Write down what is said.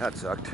That sucked.